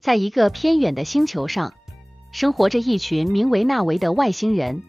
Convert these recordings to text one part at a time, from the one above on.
在一个偏远的星球上，生活着一群名为纳维的外星人。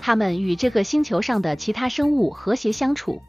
他们与这个星球上的其他生物和谐相处，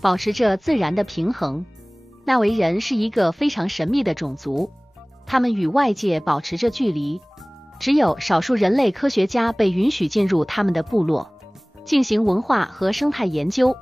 保持着自然的平衡。纳维人是一个非常神秘的种族，他们与外界保持着距离，只有少数人类科学家被允许进入他们的部落，进行文化和生态研究。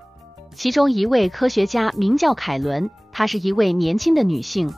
其中一位科学家名叫凯伦，她是一位年轻的女性，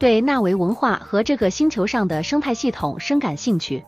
对纳维文化和这个星球上的生态系统深感兴趣。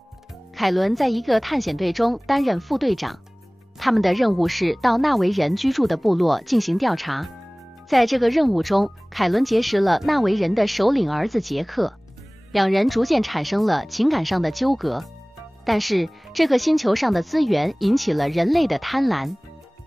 凯伦在一个探险队中担任副队长，他们的任务是到纳维人居住的部落进行调查。在这个任务中，凯伦结识了纳维人的首领儿子杰克，两人逐渐产生了情感上的纠葛。但是，这个星球上的资源引起了人类的贪婪，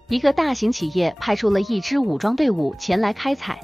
一个大型企业派出了一支武装队伍前来开采。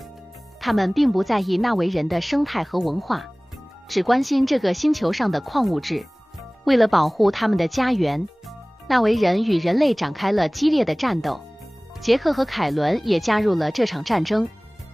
他们并不在意纳维人的生态和文化，只关心这个星球上的矿物质。为了保护他们的家园，纳维人与人类展开了激烈的战斗。杰克和凯伦也加入了这场战争。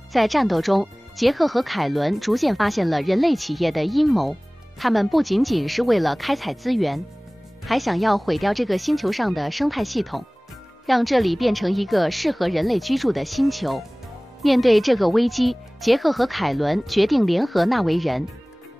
在战斗中，杰克和凯伦逐渐发现了人类企业的阴谋。他们不仅仅是为了开采资源，还想要毁掉这个星球上的生态系统，让这里变成一个适合人类居住的星球。面对这个危机，杰克和凯伦决定联合纳维人，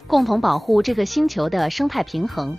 共同保护这个星球的生态平衡。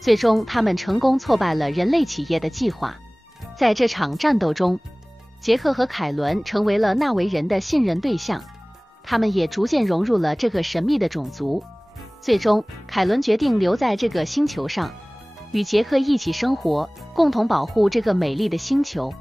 最终，他们成功挫败了人类企业的计划。在这场战斗中，杰克和凯伦成为了纳维人的信任对象，他们也逐渐融入了这个神秘的种族。最终，凯伦决定留在这个星球上，与杰克一起生活，共同保护这个美丽的星球，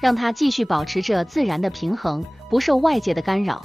让它继续保持着自然的平衡，不受外界的干扰。